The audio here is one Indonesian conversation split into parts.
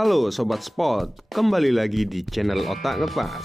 Halo Sobat Sport, kembali lagi di channel Otak Ngepas.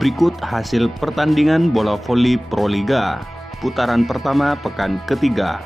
Berikut hasil pertandingan bola voli Proliga putaran pertama pekan ketiga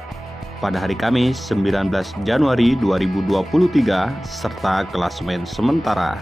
pada hari Kamis 19 Januari 2023 serta klasmen sementara.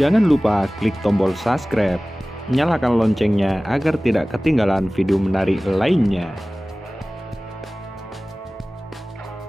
Jangan lupa klik tombol subscribe, nyalakan loncengnya agar tidak ketinggalan video menarik lainnya.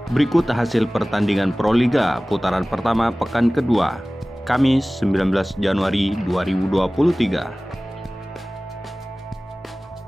Berikut hasil pertandingan Proliga putaran pertama pekan kedua, Kamis 19 Januari 2023.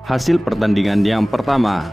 Hasil pertandingan yang pertama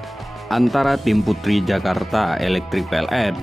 antara tim putri Jakarta Elektrik PLN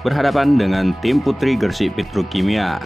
berhadapan dengan tim putri Gersik Petrokimia.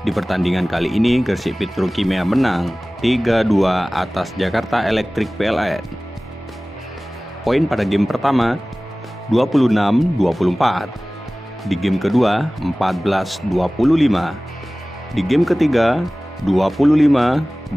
Di pertandingan kali ini Gersik Petrokimia menang 3-2 atas Jakarta Elektrik PLN. Poin pada game pertama 26-24. Di game kedua 14-25. Di game ketiga 25-20.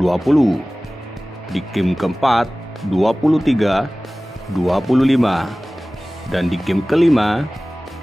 Di game keempat 23 25 dan di game kelima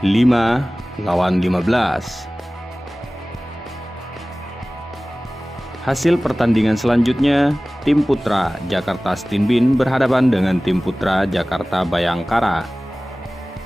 5 lawan 15. Hasil pertandingan selanjutnya, tim putra Jakarta Stinbin berhadapan dengan tim putra Jakarta Bayangkara.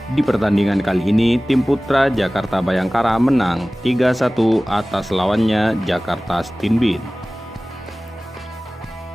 Di pertandingan kali ini, tim putra Jakarta Bayangkara menang 3-1 atas lawannya Jakarta Stinbin.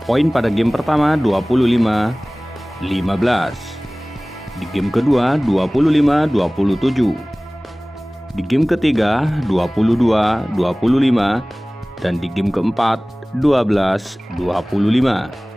Poin pada game pertama 25 15. Di game kedua 25-27. Di game ketiga 22-25 dan di game keempat 12-25.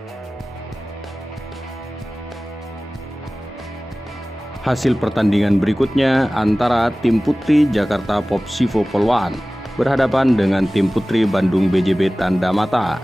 Hasil pertandingan berikutnya antara tim putri Jakarta Pop Sivo Polwan berhadapan dengan tim putri Bandung BJB Tanda Mata.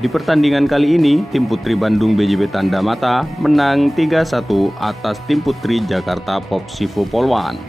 Di pertandingan kali ini, tim putri Bandung BJB Tanda Mata menang 3-1 atas tim putri Jakarta Pop Sivo Polwan.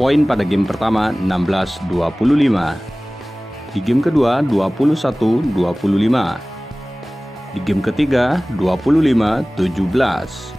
Poin pada game pertama 16-25 di game kedua 21-25. Di game ketiga 25-17.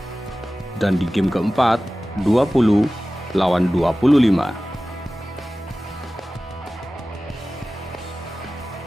Dan di game keempat 20 lawan 25.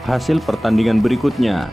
Hasil pertandingan berikutnya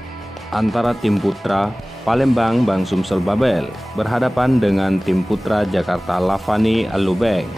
antara tim putra Palembang Bang Sumsel Babel berhadapan dengan tim putra Jakarta Lavani Alubeng.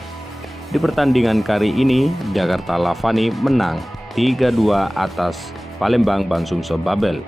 Di pertandingan kali ini, Jakarta Lavani menang 3-2 atas Palembang Bansumso Babel.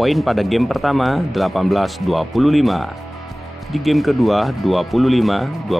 Poin pada game pertama 18-25. Di game kedua 25-21.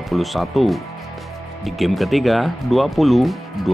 Di game ketiga 20-25.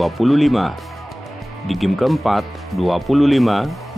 Di game keempat 25-22.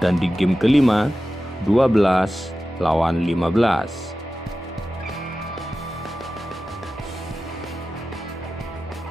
Dan di game kelima 12 lawan 15.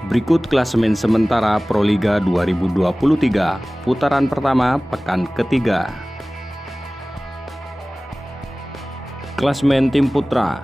Berikut klasemen sementara Proliga 2023 putaran pertama pekan ketiga. Klasemen tim putra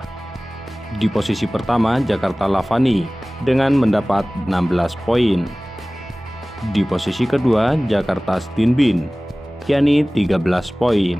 di posisi pertama Jakarta Lavani dengan mendapat 16 poin. Di posisi kedua Jakarta Stinbin yakni 13 poin.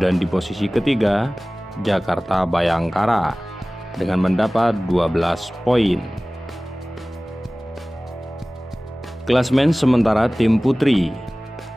Dan di posisi ketiga Jakarta Bayangkara dengan mendapat 12 poin. Klasmen sementara tim putri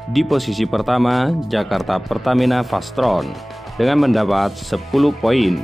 Di posisi pertama, Jakarta Pertamina Fastron dengan mendapat 10 poin.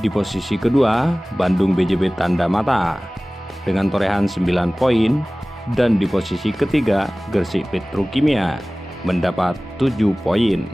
Di posisi kedua, Bandung BJB Tanda Mata dengan torehan 9 poin. Dan di posisi ketiga, Gersik Petrokimia mendapat 7 poin.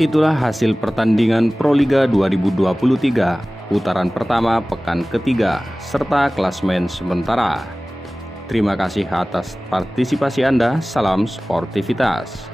Itulah hasil pertandingan Proliga 2023 putaran pertama pekan ketiga, serta klasmen sementara. Terima kasih atas partisipasi Anda. Salam sportivitas.